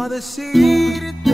a decirte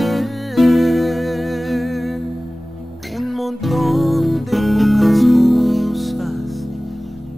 un montón de pocas cosas.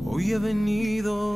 Hoy he venido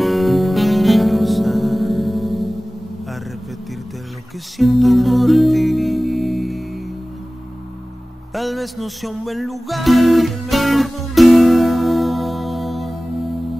a repetirte lo que siento por ti. Tal vez no sea un buen lugar, el mejor momento,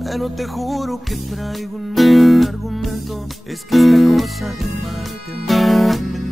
pero te juro que traigo un buen argumento. Es que esta cosa de amarte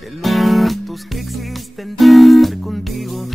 de los actos que existen para estar contigo.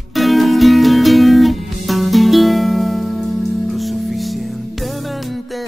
Lo suficientemente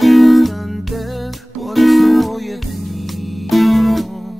por eso hoy he venido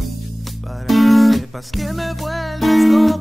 para que sepas que me vuelves.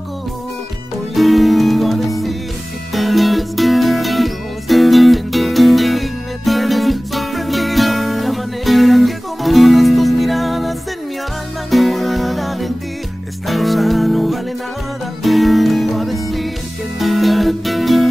Nada. Venido a decir que nunca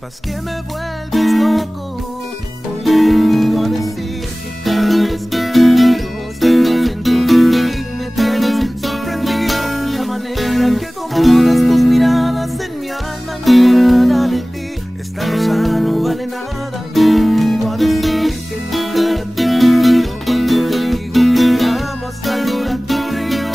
sepas que me vuelves loco. Hoy a decir que cada vez que quiero estás más dentro de mí. Me tienes sorprendido la manera que acomodas tus miradas en mi alma. No de ti, esta rosa no vale nada. Yo a decir que nunca te quiero cuando te digo que te amo hasta llorar tu río.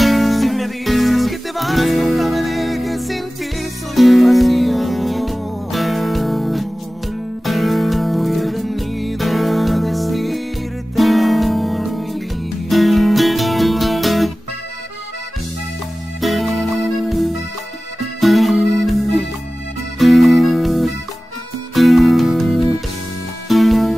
Si me dices que te vas, nunca me dejes sin ti. Soy.